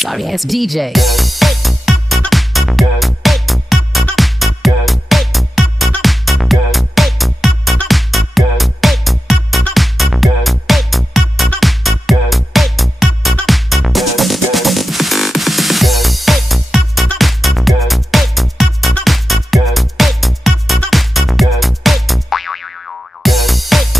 Sorry ass DJ.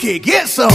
okay, get some.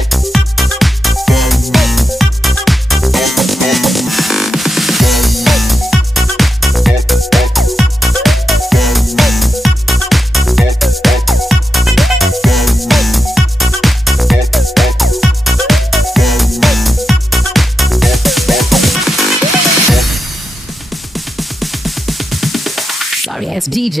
Sorry ass DJ.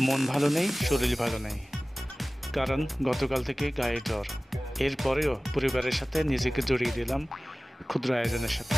মন ভালো নেই শরীর ভালো নেই। কারণ গতকাল থেকে গায়ে জ্বর। এরপরেও পরিবারের সাথে নিজেকে জড়িয়ে দিলাম ক্ষুদ্র আয়োজনের সাথে।